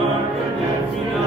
Lord, and